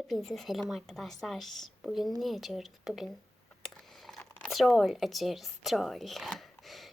Hepinize selam arkadaşlar. Bugün ne açıyoruz? Bugün troll açıyoruz. Troll.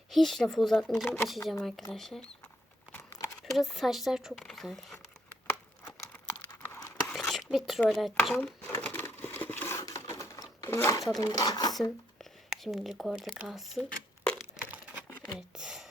Hiç lafı uzatmayacağım. Açacağım arkadaşlar. Şurası saçlar çok güzel. Küçük bir troll açacağım. Bunu atalım da bitsin. Şimdilik orada kalsın. Evet.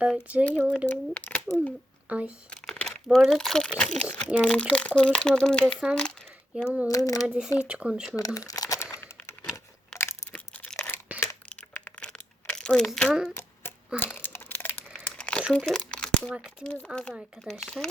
Açıyorum. Ay. Bu arada çok yani çok konuşmadım desem yalan olur. Neredeyse hiç konuşmadım. O yüzden ay. çünkü vaktimiz az arkadaşlar.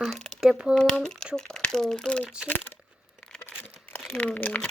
Ah, depolamam çok dolduğu için şey oluyor.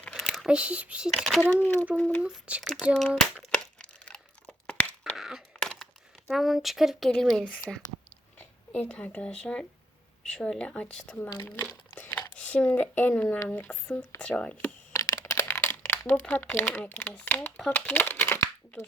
Ay hiçbir şey çıkaramıyorum. Bu nasıl çıkacak? Ah. Ben bunu çıkarıp geleyim en. Evet arkadaşlar. Şöyle açtım ben bunu. Şimdi en önemli kısım troll. Bu papya arkadaşlar. Papya. Dur.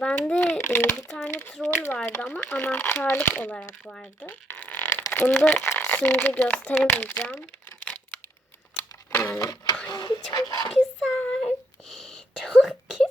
Bende e, bir tane troll vardı ama anahtarlık olarak vardı. Onu da şimdi gösteremeyeceğim. Yani ay, çok güzel. Çok güzel.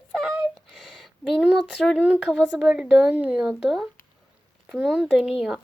Trollümün kafası böyle dönmüyordu. Bunun dönüyor.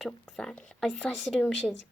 Çok güzel. Ay saçları yumuşacık.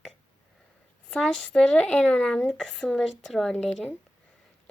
Saçları en önemli kısımları trollerin.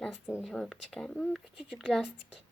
Lastiğini şöyle bir çıkarayım. Hmm, küçücük lastik.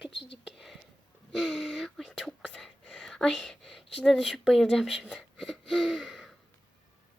Küçücük. Ay çok güzel. Ay şurada düşüp bayılacağım şimdi.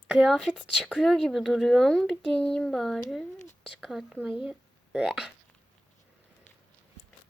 Kıyafeti çıkıyor gibi duruyor ama bir deneyeyim bari. Çıkartmayı.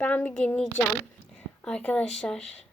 Ben bir deneyeceğim. Arkadaşlar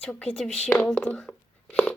çok kötü bir şey oldu.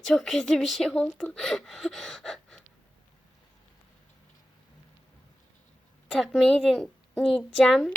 Çok kötü bir şey oldu. Takmayı deneyeceğim.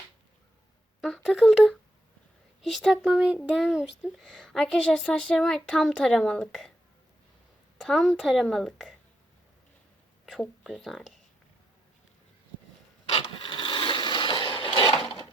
Ah takıldı. Hiç takmamayı denememiştim. Arkadaşlar saçlarım var tam taramalık. Tam taramalık. Çok güzel.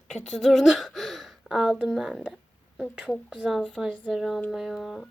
Kötü durdu. Aldım ben de. Çok güzel saçları ama ya.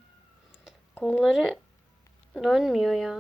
Kolları dönmüyor ya.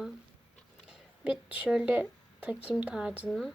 Bir şöyle takayım tacını.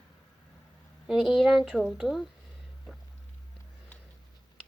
Yani iğrenç oldu.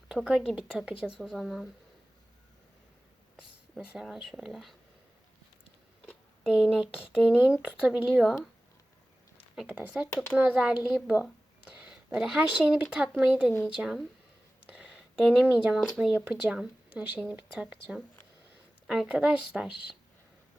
Toka gibi takacağız o zaman. Mesela şöyle. Değnek. Değneğini tutabiliyor. Arkadaşlar tutma özelliği bu. Böyle her şeyini bir takmayı deneyeceğim. Denemeyeceğim aslında yapacağım. Her şeyini bir takacağım. Arkadaşlar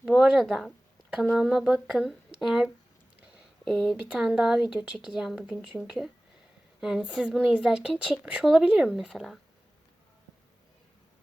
bu arada kanalıma bakın. Eğer e, bir tane daha video çekeceğim bugün çünkü. Yani siz bunu izlerken çekmiş olabilirim mesela.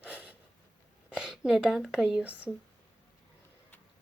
Neden kayıyorsun?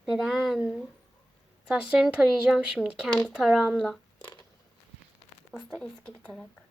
Neden? Saçlarını tarayacağım şimdi kendi tarağımla. Aslında eski bir tarak.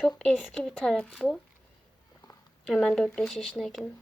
Çok eski bir tarak bu. Hemen 4-5 yaşındayken.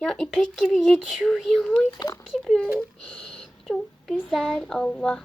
Ya ipek gibi geçiyor ya ipek gibi. Çok güzel Allah.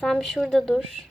Sen bir şurada dur.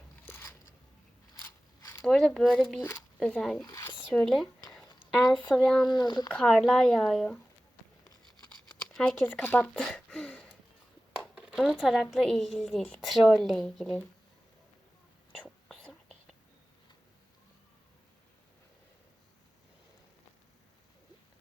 Bu arada böyle bir özellik. Şöyle Elsa ve karlar yağıyor. Herkes kapattı. Ama tarakla ilgili değil. Trolle ilgili. Çok güzel.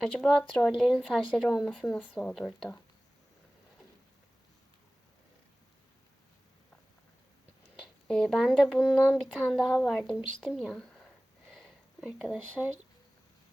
Acaba trollerin saçları olması nasıl olurdu? Ee, ben de bundan bir tane daha var demiştim ya. Arkadaşlar.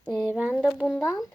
Ee, ben de bundan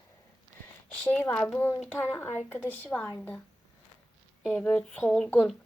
şey var. Bunun bir tane arkadaşı vardı. Ee, böyle solgun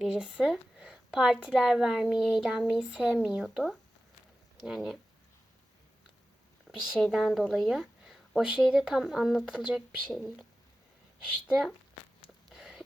birisi. Partiler vermeyi, eğlenmeyi sevmiyordu. Yani bir şeyden dolayı. O şey de tam anlatılacak bir şey değil. İşte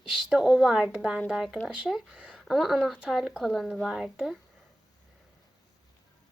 işte o vardı bende arkadaşlar. Ama anahtarlık olanı vardı.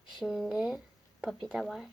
Şimdi Papi de var.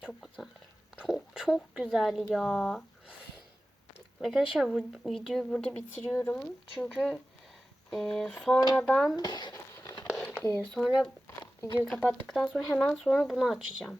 Çok güzel. Çok çok güzel ya. Arkadaşlar bu videoyu burada bitiriyorum. Çünkü e, sonradan Ee, sonra videoyu kapattıktan sonra hemen sonra bunu açacağım.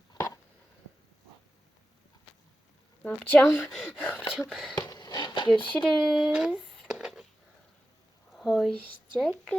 Ne yapacağım? ne yapacağım? Görüşürüz. Hoşçakalın.